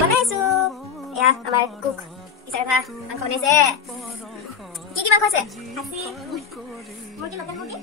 বনাইছো এয়া আমাৰ কুক বিচাৰে ভা মাংস বনাইছে কি কি মাংস আছে খাচী মুৰ্গী লোকেল মুৰ্গী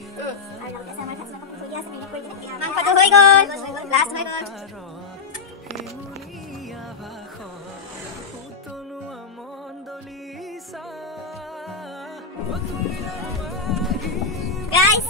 আৰু লগতে আছে আমাৰ খাচী মাংস থৈ দিয়া আছে মেৰিনেট কৰি কিনে মাংসটো হৈ গ'ল লাষ্ট হৈ গ'ল Guys!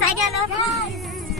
চাই দিয়া অলপ।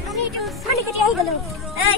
আমি এইটো পানী কাটি আহি গ'লো। ঐ!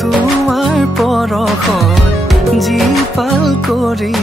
তোমাৰ পৰশত জীপাল কৰি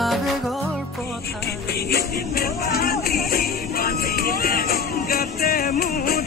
আবেগৰ পথাৰ মোৰ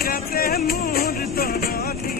গাতে মোৰ তৰণি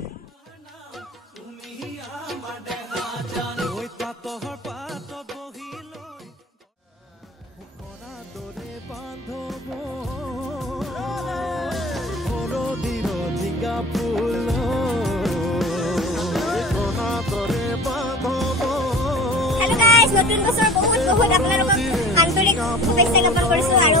নতুন বছৰ বহুত বহুত আপোনালোকক আন্তৰিক শুভেচ্ছা জ্ঞাপন কৰিছো আৰু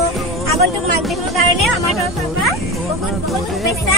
আগন্তুক মাঘ বিহুৰ কাৰণে আমাৰ তৰফৰ পৰা বহুত বহুত শুভেচ্ছা।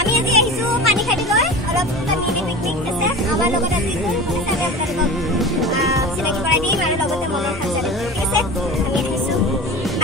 আমি আজি আহিছো পানী অলপ মিনি পিকনিক আছে। আমাৰ লগত আজি চিনাকি কৰাই দিম আৰু লগতে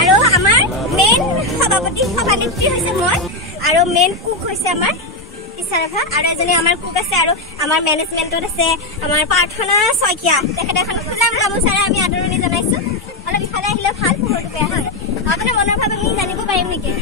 আৰু আমাৰ মেইন সভাপতি সভানেত্ৰী হৈছে মই আৰু মেইন কুক হৈছে আমাৰ ইচ্ছাৰেখা আৰু এজনী আমাৰ কুক আছে আৰু আমাৰ মেনেজমেণ্টত আছে। আমাৰ প্ৰাৰ্থনা শইকীয়া। তেখেতে এখন ফুলাম গামোচাৰে আমি আদৰণি জনাইছো। অলপ ইফালে আহিলে ভাল পোহৰটো বেয়া হয়। আপোনাৰ মনৰ ভাৱ আমি জানিব পাৰিম নেকি?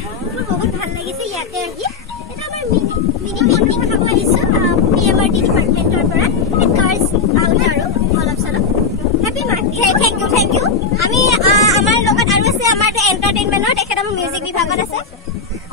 বহুত ভাল লাগিছে ইয়াতে আহি। এটা আমাৰ মিনি মিনি পিকনিক খাব আহিছো পি এম আৰ টি ডিপাৰ্টমেণ্টৰ পৰা গাৰ্লছ আউট আৰু অলপ চলপ। Happy market thank you thank you আমি আমাৰ লগত আৰু আছে আমাৰ এণ্টাৰটেইনমেণ্টৰ তেখেত আমাৰ মিউজিক বিভাগত আছে।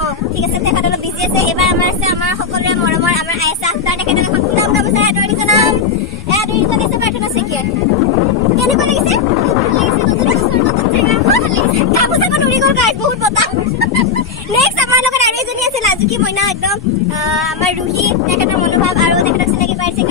অ ঠিক আছে তেখেত অলপ বিজি আছে। এইবাৰ আমাৰ সকলোৰে মৰমৰ আমাৰ আয়েছা আখতাৰ তেখেতক এখন ফুলাম গামোচা আদৰণি জনাম এ আদৰণি জনাইছে প্ৰাৰ্থনা শইকীয়াই কেনেকুৱা লাগিছে মনোভাৱ আৰু তেখেতক চিনাকি পাইছে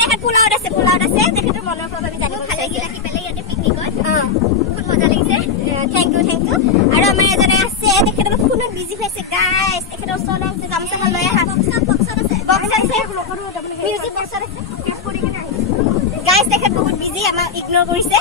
তেখেত পোলাওত আছে পোলাওত আছে তেখেতৰ মনৰ ভাৱ আমি জানিব ভাল লাগিল আহি পেলাই ইয়াতে পিকনিকত বহুত মজা লাগিছে থেংক ইউ থেংক ইউ আৰু আমাৰ এজনে আছে তেখেত অলপ ফোনত বিজি হৈছে গাইজ তেখেতৰ ওচৰলৈ আহিছে গামোচাখন লৈ আহা। বক্সত আছে মিউজিক বক্সত আছে। গাইজ তেখেত বহুত বিজি আমাক ইগন'ৰ কৰিছে।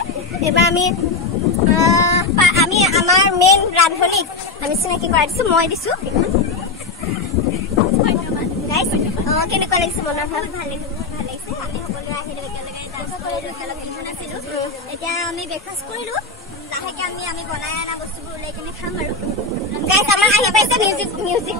এইবাৰ আমি আমি আমাৰ মেইন ৰান্ধনীক আমি চিনাকি কৰাই দিছো মই দিছো। অ, কেনেকুৱা লাগিছে মনৰ ভাল ভাল লাগিছে। এতিয়া আমি ব্ৰেকফাষ্ট কৰিলো। লাহেকে আমি আমি বনাই অনা বস্তুবোৰ ওলাই কিনে খাম আৰু। গাইজ আমাৰ আহি পাইছে মিউজিক মিউজিক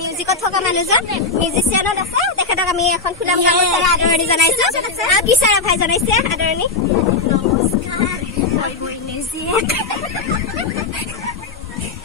মিউজিকত থকা মানুহজন মিউজিচিয়ানত আছে। তেখেতক আমি এখন ফুলাম গামোচাৰে আদৰণি জনাইছো। আৰু কিশাৰা ভাই জনাইছে? আদৰণি।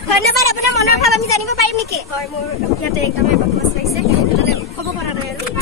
ধন্যবাদ আপোনাৰ মনৰ ভাৱ আমি জানিব পাৰিম নেকি? হয় মোৰ ইয়াতে একদমেই বদমাছ লাগিছে। সেইকাৰণে হ'ব পৰা নাই আৰু।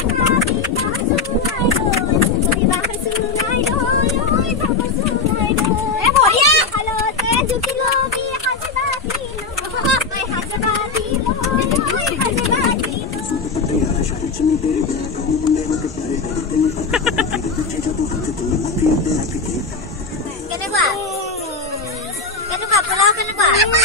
Mm-hmm.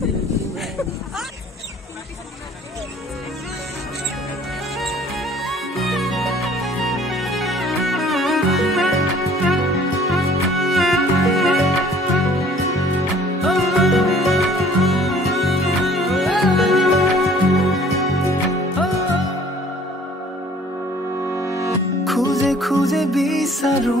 আরও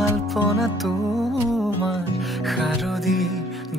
আলপনা তোমার খারদি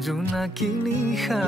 জোনাকি নিশা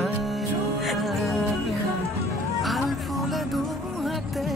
আলপনা দু হাতে